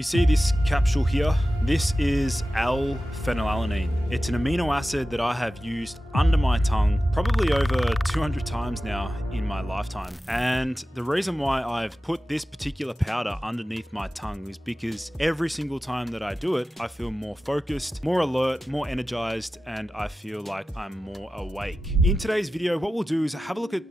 You see this capsule here? This is L-phenylalanine. It's an amino acid that I have used under my tongue probably over 200 times now in my lifetime. And the reason why I've put this particular powder underneath my tongue is because every single time that I do it, I feel more focused, more alert, more energized, and I feel like I'm more awake. In today's video, what we'll do is have a look at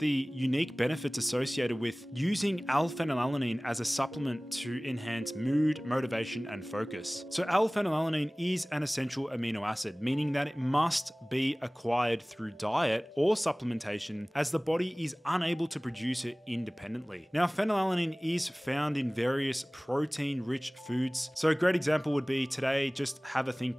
the unique benefits associated with using L-phenylalanine as a supplement to enhance mood, motivation, and focus. So L-phenylalanine is an essential amino acid, meaning that it must be acquired through diet or supplementation as the body is unable to produce it independently. Now, phenylalanine is found in various protein-rich foods. So a great example would be today, just have a think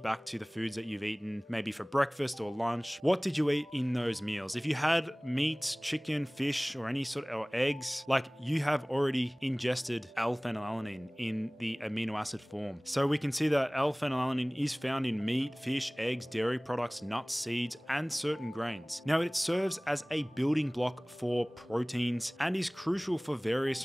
back to the foods that you've eaten, maybe for breakfast or lunch. What did you eat in those meals? If you had meat, chicken, fish, or any sort of or eggs, like you have already ingested L-phenylalanine in the amino amino acid form. So we can see that L-phenylalanine is found in meat, fish, eggs, dairy products, nuts, seeds, and certain grains. Now it serves as a building block for proteins and is crucial for various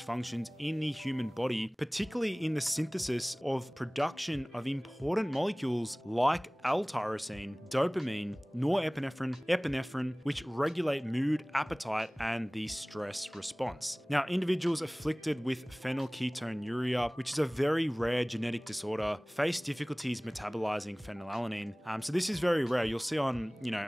functions in the human body, particularly in the synthesis of production of important molecules like L-tyrosine, dopamine, norepinephrine, epinephrine, which regulate mood, appetite, and the stress response. Now, individuals afflicted with phenylketonuria, which is a very rare rare genetic disorder face difficulties metabolizing phenylalanine. Um, so this is very rare. You'll see on, you know,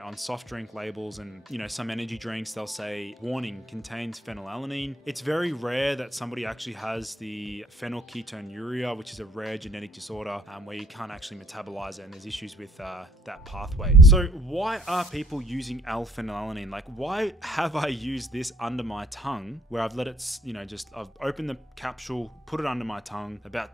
on soft drink labels and, you know, some energy drinks, they'll say warning contains phenylalanine. It's very rare that somebody actually has the phenylketonuria, which is a rare genetic disorder um, where you can't actually metabolize it and there's issues with uh, that pathway. So why are people using L-phenylalanine? Like why have I used this under my tongue where I've let it, you know, just I've opened the capsule, put it under my tongue, about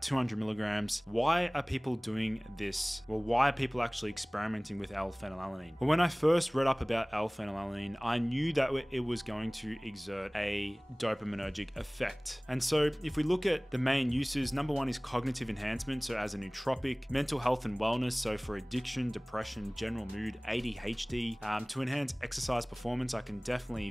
200 milligrams. Why are people doing this? Well, why are people actually experimenting with L-phenylalanine? Well, when I first read up about L-phenylalanine, I knew that it was going to exert a dopaminergic effect. And so if we look at the main uses, number one is cognitive enhancement. So as a nootropic, mental health and wellness. So for addiction, depression, general mood, ADHD, um, to enhance exercise performance, I can definitely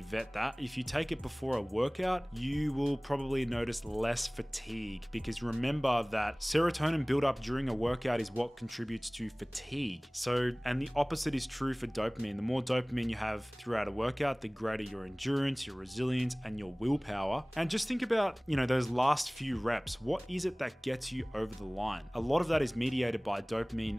vet that. If you take it before a workout, you will probably notice less fatigue because remember that serotonin buildup during a workout is what contributes to fatigue. So, and the opposite is true for dopamine. The more dopamine you have throughout a workout, the greater your endurance, your resilience, and your willpower. And just think about, you know, those last few reps. What is it that gets you over the line? A lot of that is mediated by dopamine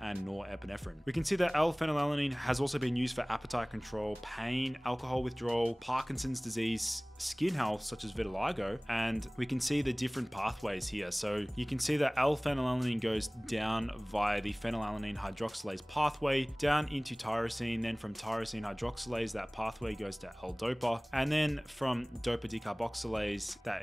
and norepinephrine. We can see that L-phenylalanine has also been used for appetite control, pain, alcohol withdrawal, Parkinson's disease, skin health such as vitiligo and we can see the different pathways here. So you can see that L-phenylalanine goes down via the phenylalanine hydroxylase pathway down into tyrosine then from tyrosine hydroxylase that pathway goes to L-dopa and then from dopa decarboxylase that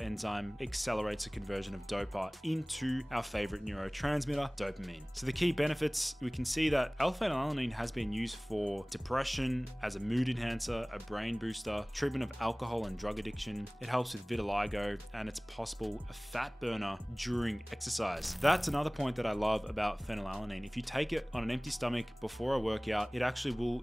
enzyme accelerates the conversion of dopa into our favorite neurotransmitter dopamine. So the key benefits we can see that L-phenylalanine has been used for depression as a mood enhancer a brain booster treatment of alcohol and drug addiction, it helps with vitiligo, and it's possible a fat burner during exercise. That's another point that I love about phenylalanine. If you take it on an empty stomach before a workout, it actually will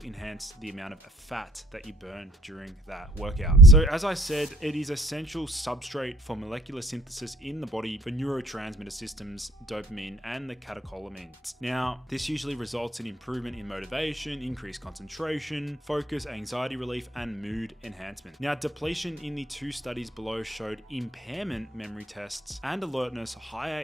enhance the amount of fat that you burn during that workout. So as I said, it is essential substrate for molecular synthesis in the body for neurotransmitter systems, dopamine, and the catecholamines. Now, this usually results in improvement in motivation, increased concentration, focus, anxiety relief, and mood enhancement. Now, depletion in in the two studies below showed impairment memory tests and alertness, higher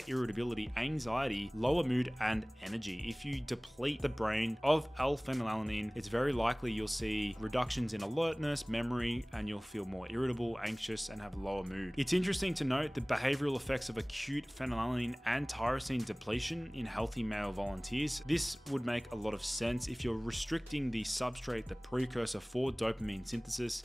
irritability, anxiety, lower mood, and energy. If you deplete the brain of L-phenylalanine, it's very likely you'll see reductions in alertness, memory, and you'll feel more irritable, anxious, and have lower mood. It's interesting to note the behavioral effects of acute phenylalanine and tyrosine depletion in healthy male volunteers. This would make a lot of sense if you're restricting the substrate, the precursor for dopamine synthesis.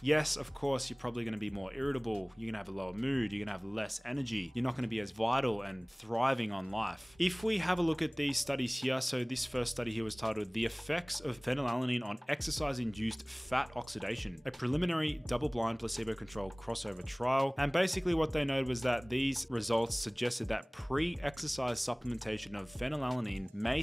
Yes, of course, you're probably going to be more irritable, you're gonna have a lower mood, you're gonna have less energy, you're not gonna be as vital and thriving on life. If we have a look at these studies here, so this first study here was titled The Effects of Phenylalanine on Exercise-Induced Fat Oxidation, a preliminary double-blind placebo-controlled crossover trial. And basically what they noted was that these results suggested that pre-exercise supplementation of phenylalanine may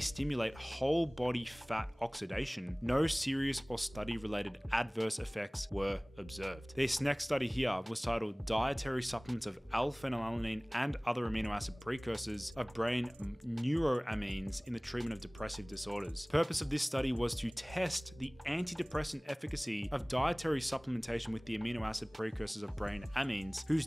stimulate whole body fat oxidation. No serious or study-related adverse effects were observed. This next study here here was titled Dietary Supplements of L-phenylalanine and Other Amino Acid Precursors of Brain Neuroamines in the Treatment of Depressive Disorders. Purpose of this study was to test the antidepressant efficacy of dietary supplementation with the amino acid precursors of brain amines, whose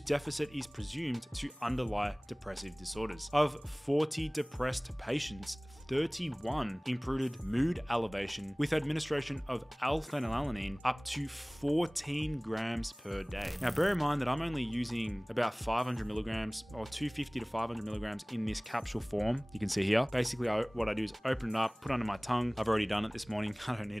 deficit is presumed to underlie depressive disorders. Of 40 depressed patients, 31 improved mood elevation with administration of L-phenylalanine up to 14 grams per day. Now, bear in mind that I'm only using about 500 milligrams or 250 to 500 milligrams in this capsule form. You can see here. Basically, I, what I do is open it up, put it under my tongue. I've already done it this morning. I don't need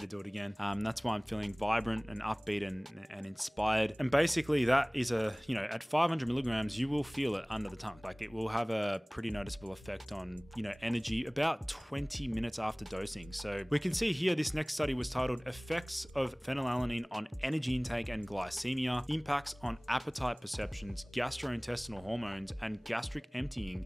to do it again. Um, that's why I'm feeling vibrant and upbeat and, and inspired. And basically, that is a, you know, at 500 milligrams, you will feel it under the tongue. Like it will have a pretty noticeable effect on, you know, energy about 20 minutes after dosing. So we can see here this next study was titled Effects of Phenylalanine on Energy Intake and Glycemia, Impacts on Appetite Perceptions, Gastrointestinal Hormones, and Gastric Emptying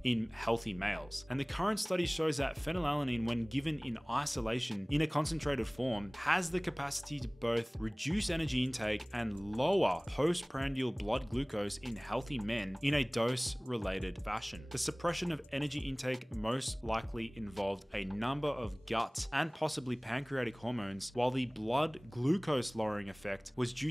in Healthy Males. And the current study shows that phenylalanine, when given in isolation in a concentrated form, has the capacity to both reduce energy intake and lower postprandial blood glucose in healthy men in a dose related fashion. The suppression of energy intake most likely involved a number of gut and possibly pancreatic hormones, while the blood glucose lowering effect was due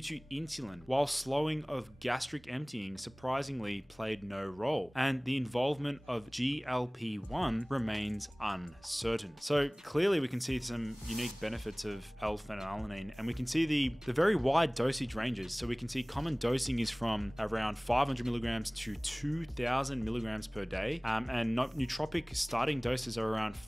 to insulin, while slowing of gastric emptying surprisingly played no role, and the involvement of GLP-1 remains uncertain. So clearly we can see some unique benefits of L-phenylalanine, and we can see the, the very wide dosage ranges. So we can see common dosing is from around 500 milligrams to 2000 milligrams per day, um, and nootropic starting doses are around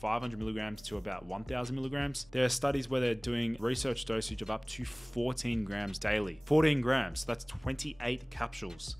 500 milligrams to about 1000 milligrams. There are studies where they're doing research dosage of up to 14 grams daily. 14 grams, that's 28 capsules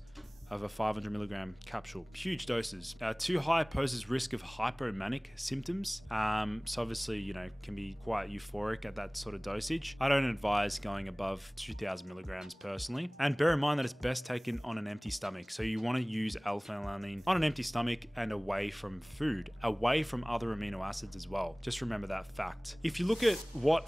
of a 500 milligram capsule. Huge doses. Uh, too high poses risk of hypomanic symptoms. Um, so obviously, you know, can be quite euphoric at that sort of dosage. I don't advise going above 2000 milligrams personally. And bear in mind that it's best taken on an empty stomach. So you want to use L-phenylalanine on an empty stomach and away from food, away from other amino acids as well. Just remember that fact. If you look at what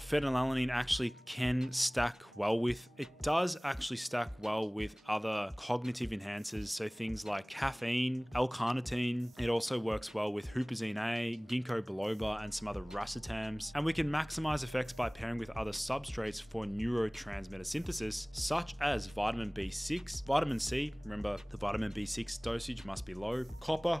phenylalanine actually can stack well with, it does actually stack well with other cognitive enhancers so things like caffeine, L-carnitine. It also works well with huperzine A, ginkgo biloba, and some other racetams. And we can maximize effects by pairing with other substrates for neurotransmitter synthesis, such as vitamin B6, vitamin C. Remember, the vitamin B6 dosage must be low. Copper,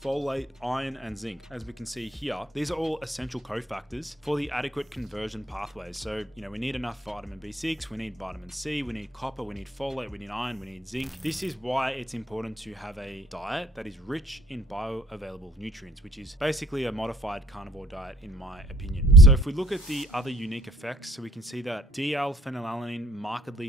folate, iron, and zinc. As we can see here, these are all essential cofactors for the adequate conversion pathways. So, you know, we need enough vitamin B6, we need vitamin C, we need copper, we need folate, we need iron, we need zinc. This is why it's important important to have a diet that is rich in bioavailable nutrients, which is basically a modified carnivore diet, in my opinion. So, if we look at the other unique effects, so we can see that D-L-phenylalanine markedly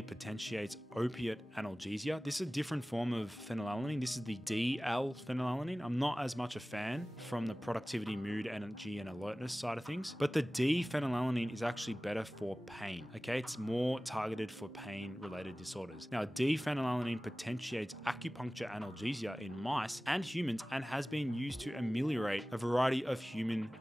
potentiates opiate analgesia. This is a different form of phenylalanine. This is the D-L-phenylalanine. I'm not as much a fan from the productivity, mood, energy, and alertness side of things, but the D-phenylalanine is actually better for pain. Okay, it's more targeted for pain-related disorders. Now, D-phenylalanine potentiates acupuncture analgesia in mice and humans and has been used to ameliorate a variety of human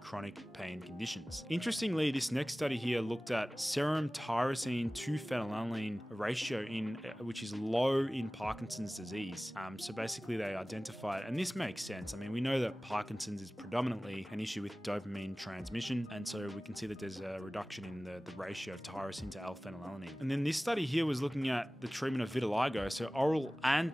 chronic pain conditions. Interestingly, this next study here looked at serum tyrosine to phenylalanine ratio in uh, which is low in Parkinson's disease. Um, so basically they identified, and this makes sense. I mean, we know that Parkinson's is predominantly an issue with dopamine transmission, and so we can see that there's a reduction in the, the ratio of tyrosine to L-phenylalanine. And then this study here was looking at the treatment of vitiligo, so oral and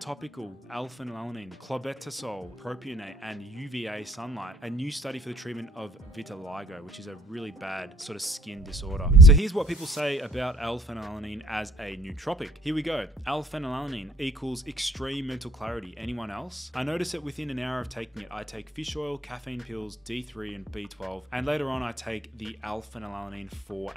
topical alpha-phenylalanine, clobetasol, propionate, and UVA sunlight, a new study for the treatment of vitiligo, which is a really bad sort of skin disorder. So here's what people say about L-phenylalanine as a nootropic. Here we go. L-phenylalanine equals extreme mental clarity. Anyone else? I notice it within an hour of taking it. I take fish oil, caffeine pills, D3 and B12, and later on I take the L-phenylalanine for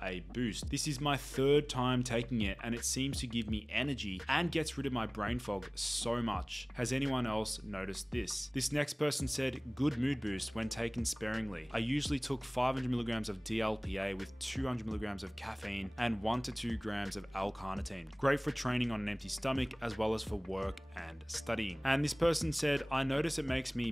a boost. This is my third time taking it and it seems to give me energy and gets rid of my brain fog so much much. Has anyone else noticed this? This next person said, good mood boost when taken sparingly. I usually took 500 milligrams of DLPA with 200 milligrams of caffeine and 1 to 2 grams of L-carnitine. Great for training on an empty stomach as well as for work and studying. And this person said, I notice it makes me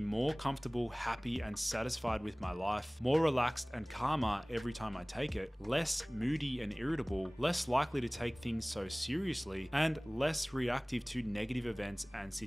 more comfortable, happy, and satisfied with my life, more relaxed and calmer every time I take it, less moody and irritable, less likely to take things so seriously, and less reactive to negative events and situations.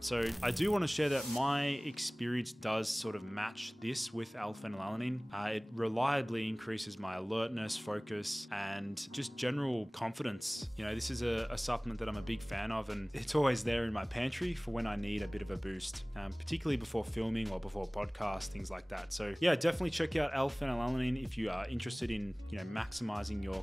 So I do want to share that my experience does sort of match this with L-phenylalanine. Uh, it reliably increases my alertness, focus, and just general confidence. You know, this is a, a supplement that I'm a big fan of, and it's always there in my pantry for when I need a bit of a boost, um, particularly before filming or before podcasts, things like that. So yeah, definitely check out L-phenylalanine if you are interested in, you know, maximizing your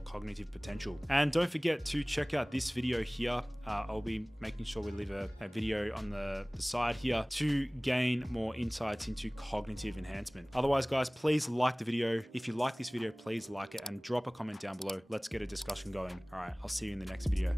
cognitive potential. And don't forget to check out this video here. Uh, I'll be making sure we leave a, a video on the, side here to gain more insights into cognitive enhancement. Otherwise, guys, please like the video. If you like this video, please like it and drop a comment down below. Let's get a discussion going. All right, I'll see you in the next video.